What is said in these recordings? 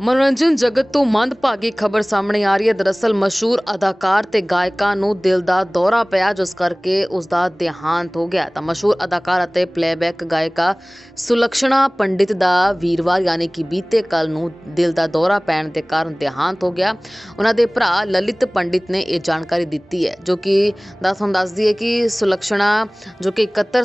ਮਨੋਰੰਜਨ ਜਗਤ ਤੋਂ ਮੰਦਭਾਗੀ ਖਬਰ ਸਾਹਮਣੇ ਆ ਰਹੀ ਹੈ। ਦਰਅਸਲ ਮਸ਼ਹੂਰ ਅਦਾਕਾਰ ਤੇ ਗਾਇਕਾ ਨੂੰ ਦਿਲ ਦਾ ਦੌਰਾ ਪਿਆ, ਜਿਸ ਕਰਕੇ ਉਸ ਦਾ ਦੇਹਾਂਤ ਹੋ ਗਿਆ। ਤਾਂ ਮਸ਼ਹੂਰ ਅਦਾਕਾਰ ਅਤੇ ਪਲੇਬੈਕ ਗਾਇਕਾ ਸੁਲਕਸ਼ਣਾ ਪੰਡਿਤ ਦਾ ਵੀਰਵਾਰ, ਯਾਨੀ ਕਿ ਬੀਤੇ ਕੱਲ ਨੂੰ ਦਿਲ ਦਾ ਦੌਰਾ ਪੈਣ ਦੇ ਕਾਰਨ ਦੇਹਾਂਤ ਹੋ ਗਿਆ। ਉਹਨਾਂ ਦੇ ਭਰਾ ਲਲਿਤ ਪੰਡਿਤ ਨੇ ਇਹ ਜਾਣਕਾਰੀ ਦਿੱਤੀ ਹੈ, ਜੋ ਕਿ ਦੱਸ ਤੁਹਾਨੂੰ ਦੱਸਦੀ ਹੈ ਕਿ ਸੁਲਕਸ਼ਣਾ, ਜੋ ਕਿ 71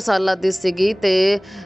ਸਾਲਾਂ ਦੀ ਸੀਗੀ ਤੇ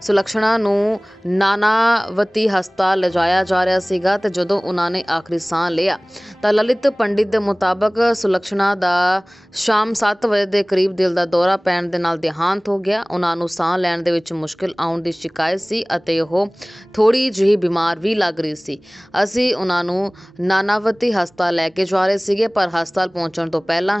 ਸੁਲਕਸ਼ਣਾ ਨੂੰ ਨਾਨਾਵਤੀ ਹਸਪਤਾਲ ਲਿਜਾਇਆ ਜਾ ਰਿਹਾ ਸੀਗਾ ਤੇ ਜਦੋਂ ਉਹਨਾਂ ਨੇ ਆਖਰੀ ਸਾਹ ਲਿਆ, ਤਾਂ ਲਲਿਤ ਪੰਡਿਤ ਦੇ ਮੁਤਾਬਕ ਸੁਲਕਸ਼ਣਾ ਦਾ ਸ਼ਾਮ 7 ਵਜੇ ਦੇ ਕਰੀਬ ਦਿਲ ਦਾ ਦੌਰਾ ਪੈਣ ਦੇ ਨਾਲ ਦੇਹਾਂਤ ਹੋ ਗਿਆ। ਉਹਨਾਂ ਨੂੰ ਸਾਹ ਲੈਣ ਦੇ ਵਿੱਚ ਮੁਸ਼ਕਲ ਆਉਣ ਦੀ ਸ਼ਿਕਾਇਤ ਸੀ ਅਤੇ ਉਹ ਥੋੜੀ ਜਿਹੀ ਬਿਮਾਰ ਵੀ ਲੱਗ ਰਹੀ ਸੀ। ਅਸੀਂ ਉਹਨਾਂ ਨੂੰ ਨਾਨਾਵਤੀ ਹਸਪਤਾਲ ਲੈ ਕੇ ਜਾ ਰਹੇ ਸੀਗੇ, ਪਰ ਹਸਪਤਾਲ ਪਹੁੰਚਣ ਤੋਂ ਪਹਿਲਾਂ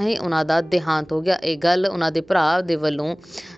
ਹੀ ਉਹਨਾਂ ਦਾ ਦੇਹਾਂਤ ਹੋ ਗਿਆ। ਇਹ ਗੱਲ ਉਹਨਾਂ ਦੇ ਭਰਾ ਦੇ ਵੱਲੋਂ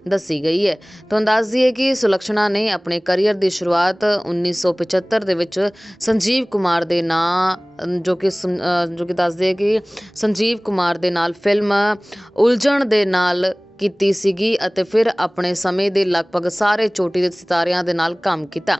ਦੱਸੀ ਗਈ ਹੈ। ਤੁਹਾਨੂੰ ਦੱਸ ਦਈਏ ਕਿ ਸੁਲਕਸ਼ਣਾ ਨੇ ਆਪਣੇ ਕੈਰੀਅਰ ਦੀ ਸ਼ੁਰੂਆਤ 1975 ਦੇ ਵਿੱਚ ਸੰਜੀਵ ਕੁਮਾਰ ਦੇ ਨਾਂ ਜੋ ਕਿ ਸੰ- ਜੋ ਕਿ ਦੱਸਦੇ ਕਿ ਸੰਜੀਵ ਕੁਮਾਰ ਦੇ ਨਾਲ ਫਿਲਮ ਉਲਝਣ ਦੇ ਨਾਲ ਕੀਤੀ ਸੀਗੀ ਅਤੇ ਫਿਰ ਆਪਣੇ ਸਮੇਂ ਦੇ ਲਗਭਗ ਸਾਰੇ ਚੋਟੀ ਦੇ ਸਿਤਾਰਿਆਂ ਦੇ ਨਾਲ ਕੰਮ ਕੀਤਾ।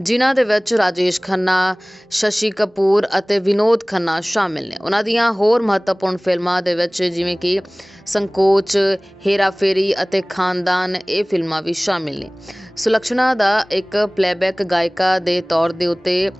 ਜਿਨ੍ਹਾਂ ਦੇ ਵਿੱਚ ਰਾਜੇਸ਼ ਖੰਨਾ, ਸ਼ਸ਼ੀ ਕਪੂਰ ਅਤੇ ਵਿਨੋਦ ਖੰਨਾ ਸ਼ਾਮਿਲ ਨੇ। ਉਹਨਾਂ ਦੀਆਂ ਹੋਰ ਮਹੱਤਵਪੂਰਨ ਫਿਲਮਾਂ ਦੇ ਵਿੱਚ ਜਿਵੇਂ ਕਿ ਸੰਕੋਚ, ਹੇਰਾ ਫੇਰੀ ਅਤੇ ਖਾਨਦਾਨ, ਇਹ ਫਿਲਮਾਂ ਵੀ ਸ਼ਾਮਿਲ ਨੇ। ਸੁਲਕਸ਼ਣਾ ਦਾ ਇੱਕ ਪਲੇਬੈਕ ਗਾਇਕਾ ਦੇ ਤੌਰ ਦੇ ਉੱਤੇ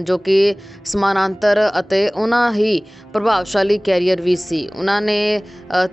ਜੋ ਕਿ ਸਮਾਨਾਂਤਰ ਅਤੇ ਉਹਨਾਂ ਹੀ ਪ੍ਰਭਾਵਸ਼ਾਲੀ ਕੈਰੀਅਰ ਵੀ ਸੀ। ਉਹਨਾਂ ਨੇ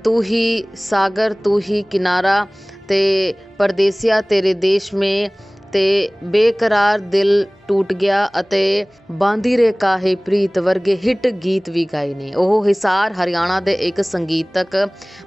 ਤੂੰ ਹੀ ਸਾਗਰ, ਤੂੰ ਹੀ ਕਿਨਾਰਾ ਅਤੇ ਪਰਦੇਸੀਆ ਤੇਰੇ ਦੇਸ਼ ਮੇ ਤੇ ਬੇਕਰਾਰ ਦਿਲ ਟੂਟ ਗਿਆ ਅਤੇ ਬਾਂਦੀ ਰੇ ਕਾਹੇ ਪ੍ਰੀਤ ਵਰਗੇ ਹਿੱਟ ਗੀਤ ਵੀ ਗਾਏ ਨੇ। ਉਹ ਹਿਸਾਰ ਹਰਿਆਣਾ ਦੇ ਇੱਕ ਸੰਗੀਤਕ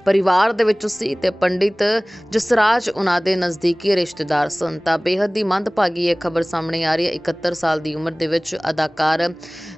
ਪਰਿਵਾਰ ਦੇ ਵਿੱਚ ਸੀ ਤੇ ਪੰਡਿਤ ਜਸਰਾਜ ਉਹਨਾਂ ਦੇ ਨਜ਼ਦੀਕੀ ਰਿਸ਼ਤੇਦਾਰ ਸਨ। ਤਾਂ ਬੇਹੱਦ ਹੀ ਮੰਦਭਾਗੀ ਇਹ ਖਬਰ ਸਾਹਮਣੇ ਆ ਰਹੀ ਹੈ। 71 ਸਾਲ ਦੀ ਉਮਰ ਦੇ ਵਿੱਚ ਅਦਾਕਾਰ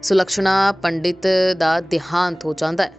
ਸੁਲਕਸ਼ਣਾ ਪੰਡਿਤ ਦਾ ਦੇਹਾਂਤ ਹੋ ਜਾਂਦਾ ਹੈ।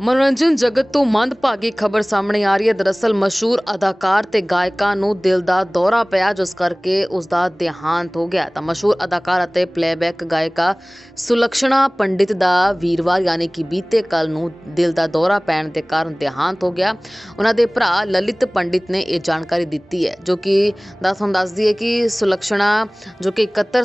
ਮਨੋਰੰਜਨ ਜਗਤ ਤੋਂ ਮੰਦਭਾਗੀ ਖਬਰ ਸਾਹਮਣੇ ਆ ਰਹੀ ਹੈ। ਦਰਅਸਲ ਮਸ਼ਹੂਰ ਅਦਾਕਾਰ ਤੇ ਗਾਇਕਾ ਨੂੰ ਦਿਲ ਦਾ ਦੌਰਾ ਪਿਆ, ਜਿਸ ਕਰਕੇ ਉਸ ਦਾ ਦੇਹਾਂਤ ਹੋ ਗਿਆ। ਤਾਂ ਮਸ਼ਹੂਰ ਅਦਾਕਾਰ ਅਤੇ ਪਲੇਬੈਕ ਗਾਇਕਾ ਸੁਲਕਸ਼ਣਾ ਪੰਡਿਤ ਦਾ ਵੀਰਵਾਰ, ਯਾਨੀ ਕਿ ਬੀਤੇ ਕੱਲ ਨੂੰ ਦਿਲ ਦਾ ਦੌਰਾ ਪੈਣ ਦੇ ਕਾਰਨ ਦੇਹਾਂਤ ਹੋ ਗਿਆ। ਉਹਨਾਂ ਦੇ ਭਰਾ ਲਲਿਤ ਪੰਡਿਤ ਨੇ ਇਹ ਜਾਣਕਾਰੀ ਦਿੱਤੀ ਹੈ, ਜੋ ਕਿ ਦੱਸ ਤੁਹਾਨੂੰ ਦੱਸਦੀ ਹੈ ਕਿ ਸੁਲਕਸ਼ਣਾ, ਜੋ ਕਿ 71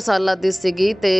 ਸਾਲਾਂ ਦੀ ਸੀਗੀ ਤੇ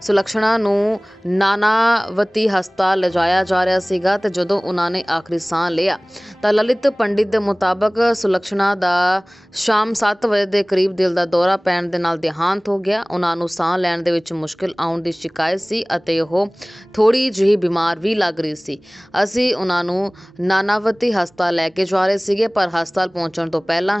ਸੁਲਕਸ਼ਣਾ ਨੂੰ ਨਾਨਾਵਤੀ ਹਸਪਤਾਲ ਲਿਜਾਇਆ ਜਾ ਰਿਹਾ ਸੀਗਾ ਤੇ ਜਦੋਂ ਉਹਨਾਂ ਨੇ ਆਖਰੀ ਸਾਹ ਲਿਆ, ਤਾਂ ਲਲਿਤ ਪੰਡਿਤ ਦੇ ਮੁਤਾਬਕ ਸੁਲਕਸ਼ਣਾ ਦਾ ਸ਼ਾਮ 7 ਵਜੇ ਦੇ ਕਰੀਬ ਦਿਲ ਦਾ ਦੌਰਾ ਪੈਣ ਦੇ ਨਾਲ ਦੇਹਾਂਤ ਹੋ ਗਿਆ। ਉਹਨਾਂ ਨੂੰ ਸਾਹ ਲੈਣ ਦੇ ਵਿੱਚ ਮੁਸ਼ਕਲ ਆਉਣ ਦੀ ਸ਼ਿਕਾਇਤ ਸੀ ਅਤੇ ਉਹ ਥੋੜੀ ਜਿਹੀ ਬਿਮਾਰ ਵੀ ਲੱਗ ਰਹੀ ਸੀ। ਅਸੀਂ ਉਹਨਾਂ ਨੂੰ ਨਾਨਾਵਤੀ ਹਸਪਤਾਲ ਲੈ ਕੇ ਜਾ ਰਹੇ ਸੀਗੇ, ਪਰ ਹਸਪਤਾਲ ਪਹੁੰਚਣ ਤੋਂ ਪਹਿਲਾਂ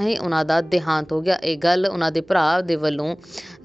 ਹੀ ਉਹਨਾਂ ਦਾ ਦੇਹਾਂਤ ਹੋ ਗਿਆ। ਇਹ ਗੱਲ ਉਹਨਾਂ ਦੇ ਭਰਾ ਦੇ ਵੱਲੋਂ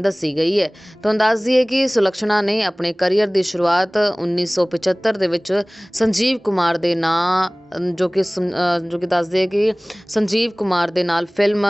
ਦੱਸੀ ਗਈ ਹੈ। ਤੁਹਾਨੂੰ ਦੱਸ ਦਈਏ ਕਿ ਸੁਲਕਸ਼ਣਾ ਨੇ ਆਪਣੇ ਕੈਰੀਅਰ ਦੀ ਸ਼ੁਰੂਆਤ 1975 ਦੇ ਵਿੱਚ ਸੰਜੀਵ ਕੁਮਾਰ ਦੇ ਨਾਂ ਜੋ ਕਿ ਸੰ- ਜੋ ਕਿ ਦੱਸਦੇ ਕਿ ਸੰਜੀਵ ਕੁਮਾਰ ਦੇ ਨਾਲ ਫਿਲਮ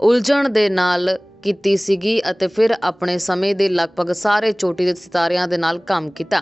ਉਲਝਣ ਦੇ ਨਾਲ ਕੀਤੀ ਸੀਗੀ ਅਤੇ ਫਿਰ ਆਪਣੇ ਸਮੇਂ ਦੇ ਲਗਭਗ ਸਾਰੇ ਚੋਟੀ ਦੇ ਸਿਤਾਰਿਆਂ ਦੇ ਨਾਲ ਕੰਮ ਕੀਤਾ।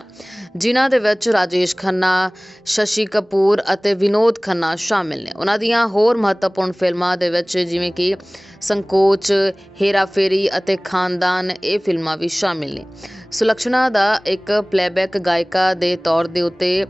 ਜਿਨ੍ਹਾਂ ਦੇ ਵਿੱਚ ਰਾਜੇਸ਼ ਖੰਨਾ, ਸ਼ਸ਼ੀ ਕਪੂਰ ਅਤੇ ਵਿਨੋਦ ਖੰਨਾ ਸ਼ਾਮਿਲ ਨੇ। ਉਹਨਾਂ ਦੀਆਂ ਹੋਰ ਮਹੱਤਵਪੂਰਨ ਫਿਲਮਾਂ ਦੇ ਵਿੱਚ ਜਿਵੇਂ ਕਿ ਸੰਕੋਚ, ਹੇਰਾ ਫੇਰੀ ਅਤੇ ਖਾਨਦਾਨ, ਇਹ ਫਿਲਮਾਂ ਵੀ ਸ਼ਾਮਿਲ ਨੇ। ਸੁਲਕਸ਼ਣਾ ਦਾ ਇੱਕ ਪਲੇਬੈਕ ਗਾਇਕਾ ਦੇ ਤੌਰ ਦੇ ਉੱਤੇ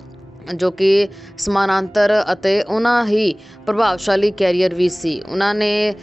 ਜੋ ਕਿ ਸਮਾਨਾਂਤਰ ਅਤੇ ਉਹਨਾਂ ਹੀ ਪ੍ਰਭਾਵਸ਼ਾਲੀ ਕੈਰੀਅਰ ਵੀ ਸੀ। ਉਹਨਾਂ ਨੇ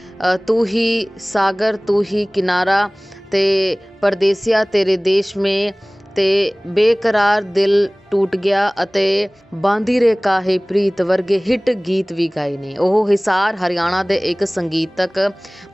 ਤੂੰ ਹੀ ਸਾਗਰ, ਤੂੰ ਹੀ ਕਿਨਾਰਾ ਅਤੇ ਪਰਦੇਸੀਆ ਤੇਰੇ ਦੇਸ਼ ਮੇ ਤੇ ਬੇਕਰਾਰ ਦਿਲ ਟੂਟ ਗਿਆ ਅਤੇ ਬਾਂਦੀ ਰੇ ਕਾਹੇ ਪ੍ਰੀਤ ਵਰਗੇ ਹਿੱਟ ਗੀਤ ਵੀ ਗਾਏ ਨੇ। ਉਹ ਹਿਸਾਰ ਹਰਿਆਣਾ ਦੇ ਇੱਕ ਸੰਗੀਤਕ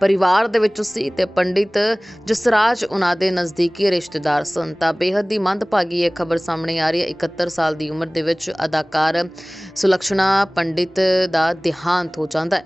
ਪਰਿਵਾਰ ਦੇ ਵਿੱਚ ਸੀ ਤੇ ਪੰਡਿਤ ਜਸਰਾਜ ਉਹਨਾਂ ਦੇ ਨਜ਼ਦੀਕੀ ਰਿਸ਼ਤੇਦਾਰ ਸਨ। ਤਾਂ ਬੇਹੱਦ ਹੀ ਮੰਦਭਾਗੀ ਇਹ ਖਬਰ ਸਾਹਮਣੇ ਆ ਰਹੀ ਹੈ। 71 ਸਾਲ ਦੀ ਉਮਰ ਦੇ ਵਿੱਚ ਅਦਾਕਾਰ ਸੁਲਕਸ਼ਣਾ ਪੰਡਿਤ ਦਾ ਦੇਹਾਂਤ ਹੋ ਜਾਂਦਾ ਹੈ।